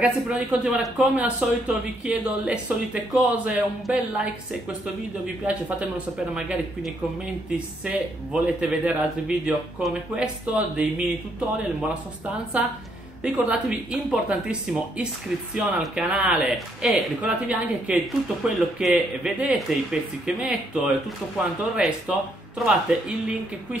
Ragazzi prima di continuare come al solito vi chiedo le solite cose, un bel like se questo video vi piace, fatemelo sapere magari qui nei commenti se volete vedere altri video come questo, dei mini tutorial in buona sostanza. Ricordatevi importantissimo iscrizione al canale e ricordatevi anche che tutto quello che vedete, i pezzi che metto e tutto quanto il resto trovate il link qui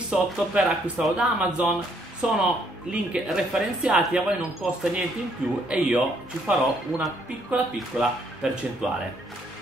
sotto per acquistarlo da Amazon sono link referenziati, a voi non costa niente in più e io ci farò una piccola piccola percentuale.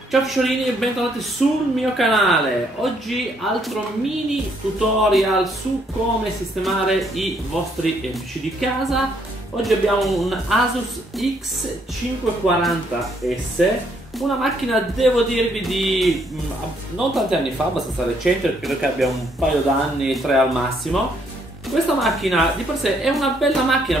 Ciao fisciolini e bentornati sul mio canale. Oggi altro mini tutorial su come sistemare i vostri PC di casa. Oggi abbiamo un Asus X540S, una macchina devo dirvi di mm, non tanti anni fa, abbastanza recente, credo che abbia un paio d'anni, tre al massimo. Questa macchina di per sé è una bella macchina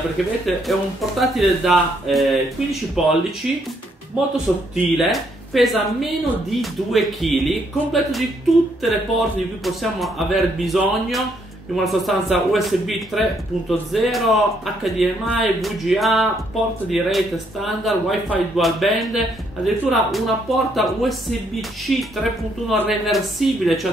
perché vedete è un portatile da eh, 15 pollici, molto sottile, pesa meno di 2 kg, completo di tutte le porte di cui possiamo aver bisogno, in una sostanza USB 3.0, HDMI, VGA, porta di rete standard, WiFi dual band, addirittura una porta USB-C 3.1 reversibile, cioè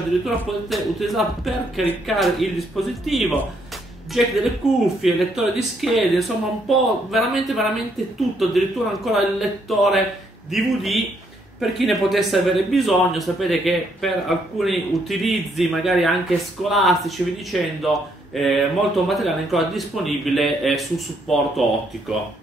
addirittura potete utilizzarla per caricare il dispositivo jack delle cuffie, lettore di schede, insomma un po' veramente veramente tutto, addirittura ancora il lettore DVD per chi ne potesse avere bisogno, sapete che per alcuni utilizzi magari anche scolastici, vi dicendo, eh, molto materiale ancora disponibile eh, sul supporto ottico.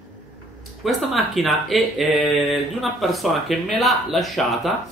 Questa macchina è eh, di una persona che me l'ha lasciata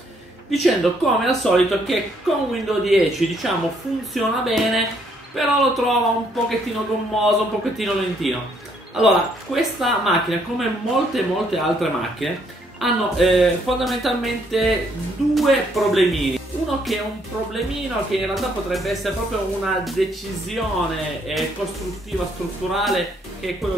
dicendo come al solito che con Windows 10 diciamo funziona bene però lo trovo un pochettino gommoso, un pochettino lentino. Allora, questa macchina, come molte molte altre macchine, hanno eh, fondamentalmente due problemini. Uno che è un problemino che in realtà potrebbe essere proprio una decisione eh, costruttiva, strutturale, che è quello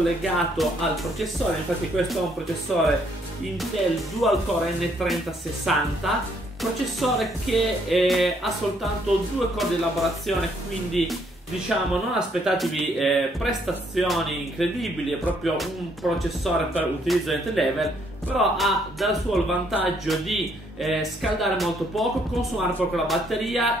legato al processore. Infatti questo è un processore Intel Dual Core N3060, processore che eh, ha soltanto due core di elaborazione, quindi diciamo non aspettatevi eh, prestazioni incredibili è proprio un processore per utilizzo entry level però ha dal suo il vantaggio di eh, scaldare molto poco consumare poco la batteria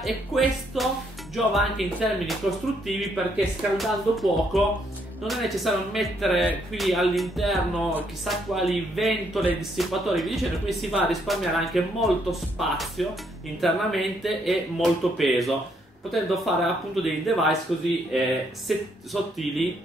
e questo giova anche in termini costruttivi perché scaldando poco non è necessario mettere qui all'interno chissà quali ventole, dissipatori, vi dicendo, quindi si va a risparmiare anche molto spazio internamente e molto peso potendo fare appunto dei device così eh, sottili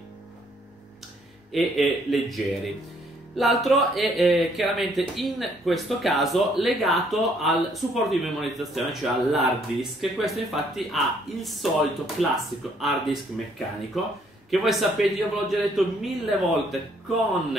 e, e, leggeri. L'altro è eh, chiaramente in questo caso legato al supporto di memorizzazione, cioè all'hard disk. Questo infatti ha il solito classico hard disk meccanico che voi sapete, io ve l'ho già detto mille volte, con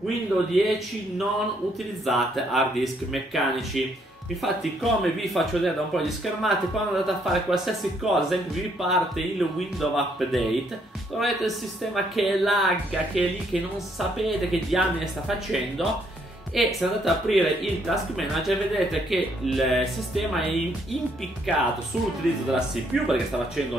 Windows 10 non utilizzate hard disk meccanici Infatti, come vi faccio vedere da un po' di schermate, quando andate a fare qualsiasi cosa, ad esempio vi parte il Windows Update, troverete il sistema che lagga, che è lì, che non sapete che diamine sta facendo. E se andate ad aprire il Task Manager vedrete che il sistema è impiccato sull'utilizzo della CPU perché sta facendo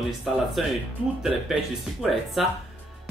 l'installazione di tutte le patch di sicurezza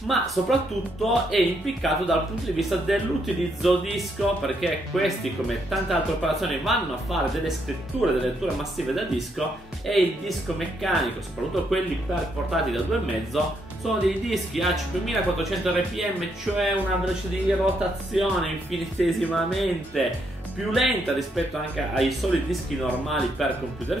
ma soprattutto è impiccato dal punto di vista dell'utilizzo disco perché questi come tante altre operazioni vanno a fare delle scritture, delle letture massive da disco e il disco meccanico, soprattutto quelli per portati da 2,5 sono dei dischi a 5400 rpm cioè una velocità di rotazione infinitesimamente più lenta rispetto anche ai soli dischi normali per computer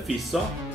fisso.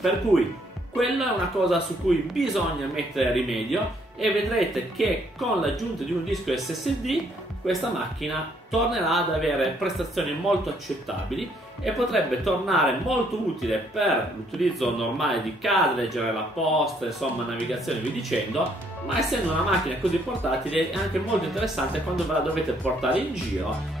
Per cui quello è una cosa su cui bisogna mettere rimedio e vedrete che con l'aggiunta di un disco SSD questa macchina tornerà ad avere prestazioni molto accettabili e potrebbe tornare molto utile per l'utilizzo normale di casa, leggere la posta, insomma navigazione via dicendo, ma essendo una macchina così portatile è anche molto interessante quando ve la dovete portare in giro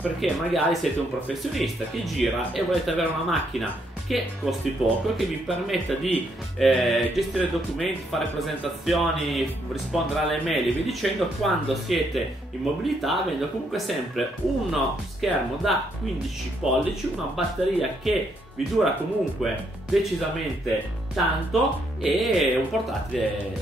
perché magari siete un professionista che gira e volete avere una macchina che costi poco e che vi permetta di eh, gestire documenti, fare presentazioni, rispondere alle mail e vi dicendo quando siete in mobilità avendo comunque sempre uno schermo da 15 pollici, una batteria che vi dura comunque decisamente tanto e un portatile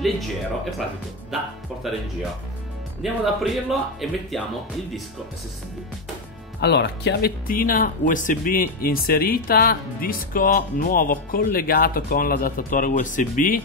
leggero e pratico da portare in giro. Andiamo ad aprirlo e mettiamo il disco SSD. Allora, chiavettina USB inserita, disco nuovo collegato con l'adattatore USB.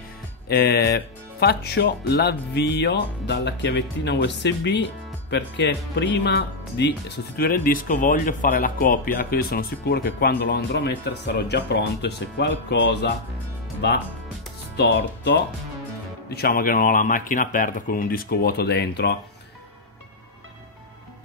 Eh, faccio l'avvio dalla chiavettina USB perché prima di sostituire il disco voglio fare la copia, quindi sono sicuro che quando lo andrò a mettere sarò già pronto e se qualcosa va storto, diciamo che non ho la macchina aperta con un disco vuoto dentro.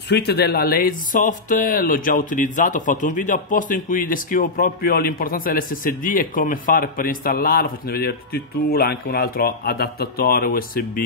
Suite della Soft l'ho già utilizzato, ho fatto un video apposta in cui descrivo proprio l'importanza dell'SSD e come fare per installarlo, facendo vedere tutti i tool, anche un altro adattatore USB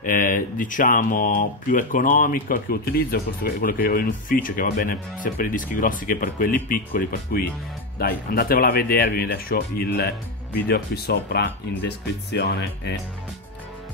eh, diciamo più economico che utilizzo, questo è quello che ho in ufficio che va bene sia per i dischi grossi che per quelli piccoli, per cui dai andatevela a vedervi, vi lascio il video qui sopra in descrizione e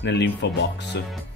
nell'info box.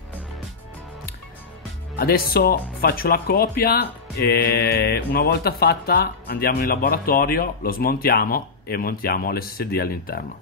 Adesso faccio la copia e una volta fatta andiamo in laboratorio, lo smontiamo e montiamo l'SSD all'interno.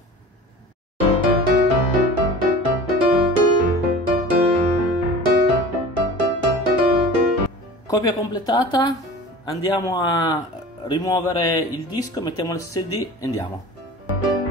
Copia completata, andiamo a rimuovere il disco, mettiamo l'SSD e andiamo.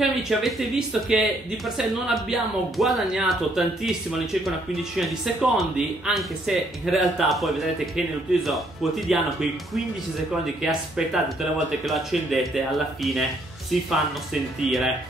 Ok amici avete visto che di per sé non abbiamo guadagnato tantissimo all'incirca una quindicina di secondi anche se in realtà poi vedrete che nell'utilizzo quotidiano quei 15 secondi che aspettate tutte le volte che lo accendete alla fine si fanno sentire.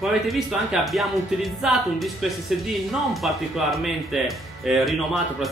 Come avete visto anche abbiamo utilizzato un disco SSD non particolarmente eh, rinomato per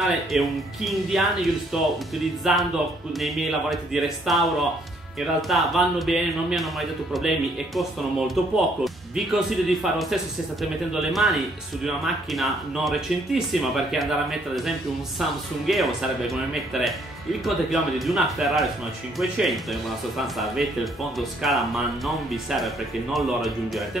è un Kindian io li sto utilizzando nei miei lavoretti di restauro in realtà vanno bene, non mi hanno mai dato problemi e costano molto poco. Vi consiglio di fare lo stesso se state mettendo le mani su di una macchina non recentissima perché andare a mettere ad esempio un Samsung Evo sarebbe come mettere il conto chilometri di una Ferrari su una 500 in buona sostanza avete il fondo scala ma non vi serve perché non lo raggiungerete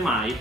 mai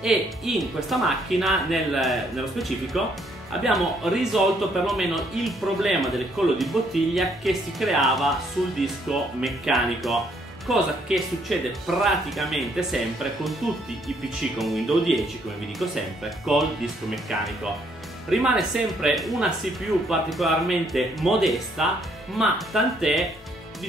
e in questa macchina nel, nello specifico abbiamo risolto perlomeno il problema del collo di bottiglia che si creava sul disco meccanico cosa che succede praticamente sempre con tutti i PC con Windows 10 come vi dico sempre col disco meccanico. Rimane sempre una CPU particolarmente modesta ma tant'è vi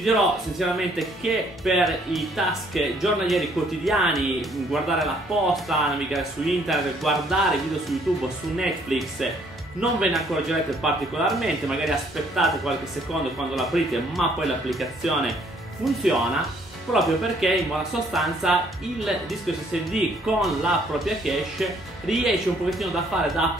dirò sinceramente che per i task giornalieri quotidiani, guardare la posta, navigare su internet, guardare video su YouTube o su Netflix, non ve ne accorgerete particolarmente, magari aspettate qualche secondo quando l'aprite, ma poi l'applicazione funziona proprio perché in buona sostanza il disco SSD con la propria cache riesce un pochettino da fare da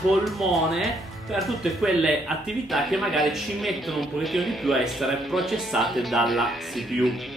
polmone per tutte quelle attività che magari ci mettono un pochettino di più a essere processate dalla CPU.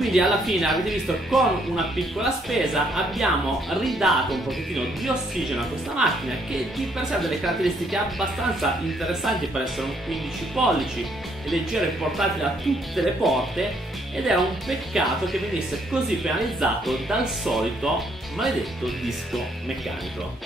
Quindi alla fine avete visto con una piccola spesa abbiamo ridato un pochettino di ossigeno a questa macchina che di per sé ha delle caratteristiche abbastanza interessanti per essere un 15 pollici e leggero e portatile a tutte le porte ed era un peccato che venisse così penalizzato dal solito maledetto disco meccanico.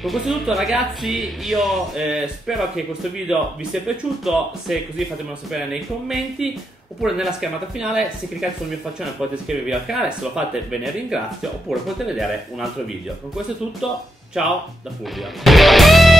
Con questo è tutto ragazzi, io eh, spero che questo video vi sia piaciuto, se così fatemelo sapere nei commenti oppure nella schermata finale se cliccate sul mio faccione potete iscrivervi al canale, se lo fate ve ne ringrazio oppure potete vedere un altro video. Con questo è tutto, ciao da Fulvio.